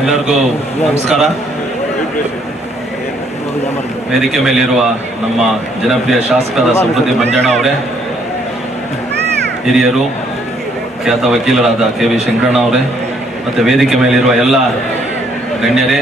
ಎಲ್ಲರಿಗೂ ನಮಸ್ಕಾರ. ವೇದಿಕೆ ಮೇಲಿರುವ ನಮ್ಮ ಜನಪ್ರಿಯ ಶಾಸಕರ ಸಂಪತಿ ಮಂಜಣ್ಣ ಅವರೇ ಹಿರಿಯರು ಖ್ಯಾತ ವಕೀಲರಾದ ಕೆ ವಿ ಶಂಕರಣ್ಣ ಅವರೇ ಮತ್ತು ವೇದಿಕೆ ಮೇಲಿರುವ ಎಲ್ಲ ಗಣ್ಯರೇ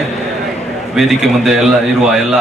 ವೇದಿಕೆ ಮುಂದೆ ಎಲ್ಲ ಇರುವ ಎಲ್ಲ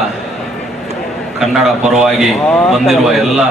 ಕನ್ನಡ ಪರವಾಗಿ ಬಂದಿರುವ ಎಲ್ಲ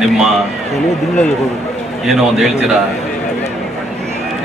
ನಿಮ್ಮ ಏನೋ ಒಂದು ಹೇಳ್ತೀರಾ?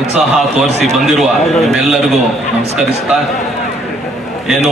ಉತ್ಸಾಹ ತೋರಿಸಿ ಬಂದಿರುವ ನಿಮ್ಮೆಲ್ಲರಿಗೂ ನಮಸ್ಕರಿಸ್ತಾ ಏನು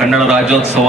ಕನ್ನಡ ರಾಜ್ಯೋತ್ಸವ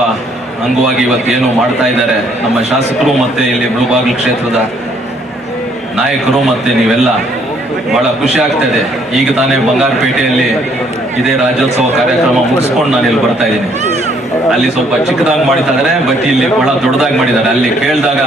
ಅಂಗವಾಗಿ ಇವತ್ತೇನು ಮಾಡ್ತಾ ಇದ್ದಾರೆ, ನಮ್ಮ ಶಾಸಕರು ಮತ್ತೆ ಇಲ್ಲಿ ಮುಳುಬಾಗಿಲು ಕ್ಷೇತ್ರದ ನಾಯಕರು ಮತ್ತೆ ನೀವೆಲ್ಲ ಬಹಳ ಖುಷಿ ಆಗ್ತದೆ. ಈಗ ತಾನೇ ಬಂಗಾರಪೇಟೆಯಲ್ಲಿ ಇದೇ ರಾಜ್ಯೋತ್ಸವ ಕಾರ್ಯಕ್ರಮ ಮುಗಿಸ್ಕೊಂಡು ನಾನು ಇಲ್ಲಿ ಬರ್ತಾ ಇದ್ದೀನಿ. ಅಲ್ಲಿ ಸ್ವಲ್ಪ ಚಿಕ್ಕದಾಗಿ ಮಾಡಿದ್ದಾರೆ ಬಟ್ ಇಲ್ಲಿ ಬಹಳ ದೊಡ್ಡದಾಗಿ ಮಾಡಿದ್ದಾರೆ. ಅಲ್ಲಿ ಕೇಳಿದಾಗ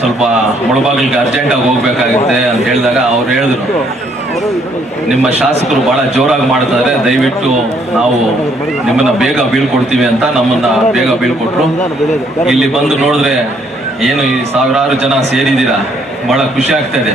ಸ್ವಲ್ಪ ಮುಳಬಾಗಿಲ್ಗೆ ಅರ್ಜೆಂಟಾಗಿ ಹೋಗ್ಬೇಕಾಗುತ್ತೆ ಅಂತ ಹೇಳಿದಾಗ ಅವ್ರು ಹೇಳಿದ್ರು. ನಿಮ್ಮ ಶಾಸಕರು ಬಹಳ ಜೋರಾಗಿ ಮಾಡ್ತಾರೆ, ದಯವಿಟ್ಟು ನಾವು ನಿಮ್ಮನ್ನ ಬೇಗ ಬೀಳ್ಕೊಡ್ತೀವಿ ಅಂತ ನಮ್ಮನ್ನ ಬೇಗ ಬೀಳ್ಕೊಟ್ರು. ಇಲ್ಲಿ ಬಂದು ನೋಡಿದ್ರೆ ಏನು ಈ ಸಾವಿರಾರು ಜನ ಸೇರಿದ್ದೀರಾ? ಬಹಳ ಖುಷಿ ಆಗ್ತಾ ಇದೆ.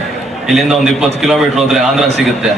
ಇಲ್ಲಿಂದ ಒಂದು ಇಪ್ಪತ್ತು ಕಿಲೋಮೀಟರ್ ಹೋದ್ರೆ ಆಂಧ್ರ ಸಿಗುತ್ತೆ.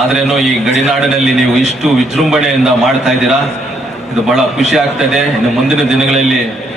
ಆದ್ರೇನು ಈ ಗಡಿನಾಡಿನಲ್ಲಿ ನೀವು ಇಷ್ಟು ವಿಜೃಂಭಣೆಯಿಂದ ಮಾಡ್ತಾ ಇದ್ದೀರಾ? ಇದು ಬಹಳ ಖುಷಿ ಆಗ್ತಾ ಇದೆ ಇನ್ನು ಮುಂದಿನ ದಿನಗಳಲ್ಲಿ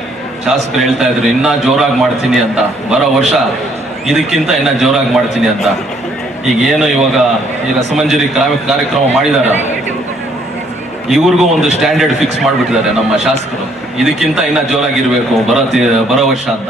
ಶಾಸಕರು ಹೇಳ್ತಾ ಇದ್ರು, ಇನ್ನ ಜೋರಾಗಿ ಮಾಡ್ತೀನಿ ಅಂತ. ಬರೋ ವರ್ಷ ಇದಕ್ಕಿಂತ ಇನ್ನ ಜೋರಾಗಿ ಮಾಡ್ತೀನಿ ಅಂತ. ಈಗ ಏನು ಇವಾಗ ಈ ರಸಮಂಜರಿ ಕ್ರಾ- ಕಾರ್ಯಕ್ರಮ ಮಾಡಿದಾರ? ಇವ್ರಿಗೂ ಒಂದು ಸ್ಟ್ಯಾಂಡರ್ಡ್ ಫಿಕ್ಸ್ ಮಾಡಿಬಿಟ್ಟಿದ್ದಾರೆ ನಮ್ಮ ಶಾಸಕರು. ಇದಕ್ಕಿಂತ ಇನ್ನ ಜೋರಾಗಿರ್ಬೇಕು ಬರೋ ಬರೋ ವರ್ಷ ಅಂತ.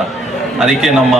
ಅದಕ್ಕೆ ನಮ್ಮ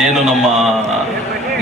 ಏನು ನಮ್ಮ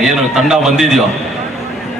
ಏನು ತಂಡ ಬಂದಿದೆಯೋ,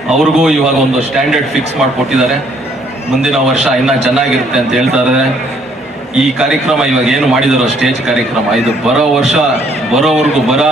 ಅವ್ರಿಗೂ ಇವಾಗ ಒಂದು ಸ್ಟ್ಯಾಂಡರ್ಡ್ ಫಿಕ್ಸ್ ಮಾಡಿಕೊಟ್ಟಿದ್ದಾರೆ. ಮುಂದಿನ ವರ್ಷ ಇನ್ನ ಚೆನ್ನಾಗಿರುತ್ತೆ ಅಂತ ಹೇಳ್ತಾರೆ ಈ ಕಾರ್ಯಕ್ರಮ ಇವಾಗ ಏನು ಮಾಡಿದಾರೋ ಸ್ಟೇಜ್ ಕಾರ್ಯಕ್ರಮ. ಇದು ಬರೋ ವರ್ಷ ಬರೋವರೆಗೂ, ಬರೋ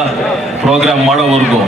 ಪ್ರೋಗ್ರಾಮ್ ಮಾಡೋವರೆಗೂ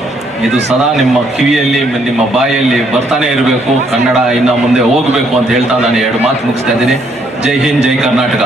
ಇದು ಸದಾ ನಿಮ್ಮ ಕಿವಿಯಲ್ಲಿ, ನಿಮ್ಮ ಬಾಯಲ್ಲಿ ಬರ್ತಾನೆ ಇರಬೇಕು. ಕನ್ನಡ ಇನ್ನ ಮುಂದೆ ಹೋಗಬೇಕು ಅಂತ ಹೇಳ್ತಾ ನಾನು ಎರಡು ಮಾತು ಮುಗಿಸ್ತಾ ಇದ್ದೀನಿ. ಜೈ ಹಿಂದ್, ಜೈ ಕರ್ನಾಟಕ.